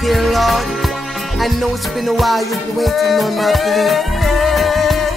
Dear Lord, I know it's been a while you've been waiting on my plea.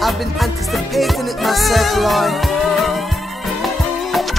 I've been anticipating it myself, Lord.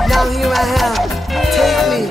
Now here I am. Take me,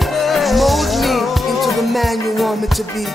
mold me into the man you want me to be.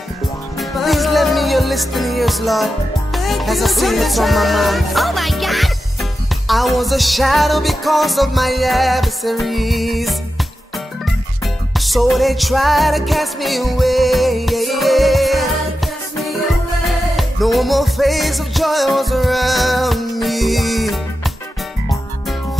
Please lend me your listening ears, Lord, as I sing what's on my mind. Oh my god! I was a shadow because of my adversaries. So they try to cast me away. No more face of joy was around me.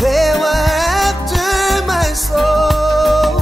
They were after my soul.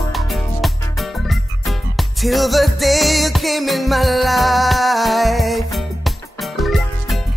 Till the day you came in my life.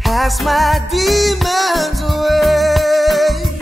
Cast my demons away.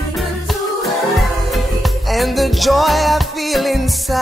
And the joy I feel inside.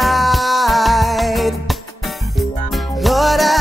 Lord, I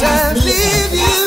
Best leave you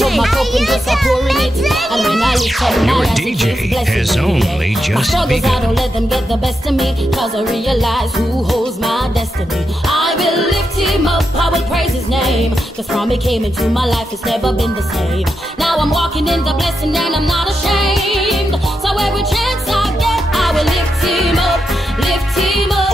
god! as I lift up my cup and a pouring it, and when I lift up my Your eyes, DJ keeps blessing has me. only My just struggles, I begun. don't let them get the best of me, cause I realize who holds my destiny. I will lift him up, I will praise his name, cause from he came into my life, it's never been the same. Now I'm walking in the blessing and I'm not ashamed. So every chance I get, I will lift him up, lift him up,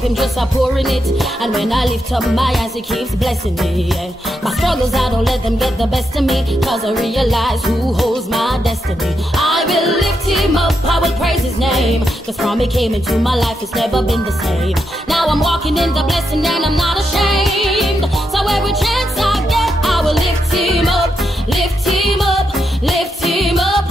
him just a pouring it. And when I lift up my eyes, he keeps blessing me. yeah. My struggles, I don't let them get the best of me. Cause I realize who holds my destiny. I will lift him up, I will praise his name. Cause from he came into my life, it's never been the same. Now I'm walking in the blessing and I'm not ashamed. So every chance I get, I will lift him up, lift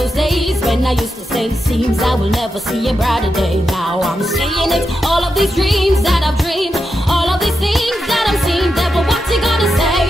those days when I used to say it seems I will never see a brighter day. Now I'm seeing it. All of these dreams that I've dreamed, all of these things that I'm seeing. Devil, what you gonna say?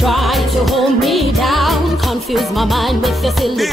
Try to hold me down, confuse my mind with your silly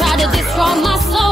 Try to destroy my soul,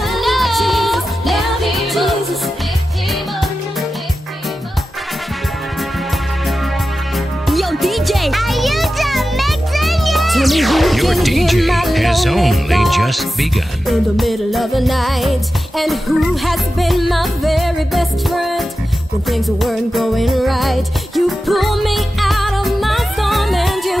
just begun. in the middle of the night, and who has been my very best friend when things weren't going right. You pulled me out of my storm, and you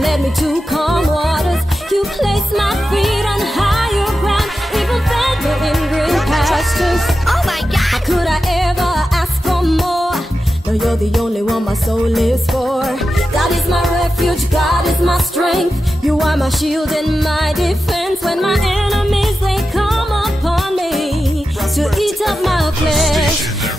led me to calm waters. You placed my feet on higher ground, even fed me in green pastures. Oh my God! How could I ever ask for more? No, you're the only one my soul lives for. God is my refuge, God is my strength. You are my shield and my defense. When my enemies they come upon me to eat up my flesh,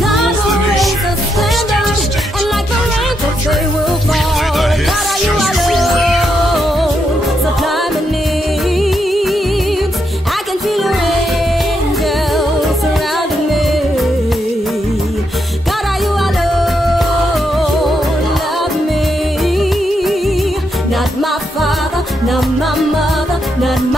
God will raise a standard, and like the rainbows they will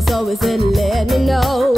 is always to let me know.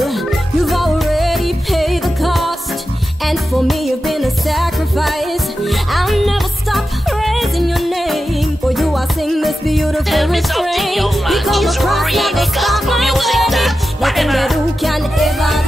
You've already paid the cost, and for me, you've been a sacrifice. I'll never stop praising your name. For you, I sing this beautiful refrain. Because the cross never stopped my music, journey. Nothing that who can ever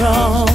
strong.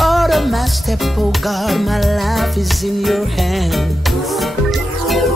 Order my step, oh God, my life is in your hands.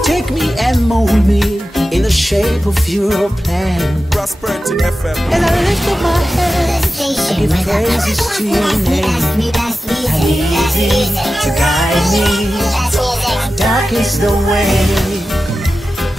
Take me and mold me in the shape of your plan. Prosperity FM. And I lift up my hands. station give praises to your name. I need best thee to guide me. Dark is the way.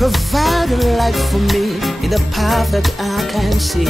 Provide a light for me in the path that I can see.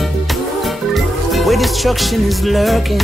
Where destruction is lurking,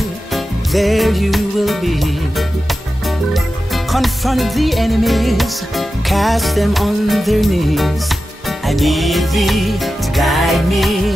there you will be. Confront the enemies, cast them on their knees. I need thee to guide me.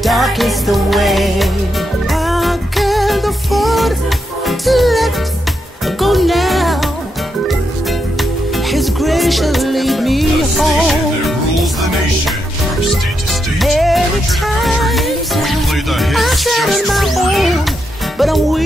Dark is the way.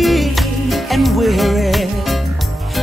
Weak and weary.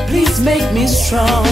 Please make me strong.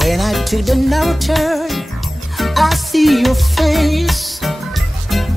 When I take the narrow turn, I see your face.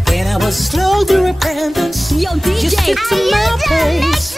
When I was slow to repentance, Yo, you DJ. stick to my pace.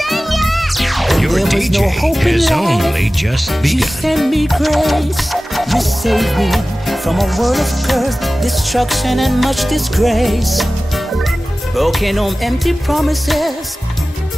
Your There was DJ no hope in has life. only just You begun. send me grace. You save me from a world of curse, destruction, and much disgrace. Broken on empty promises,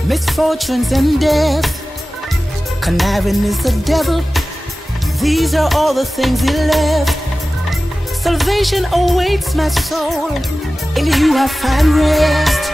misfortunes and death. Conniving is the devil. These are all the things he left. Salvation awaits my soul. In you I find rest.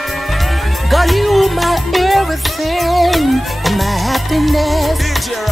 God, you are my everything and my happiness.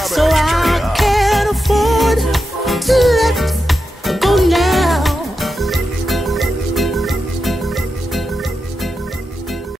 So I can't afford to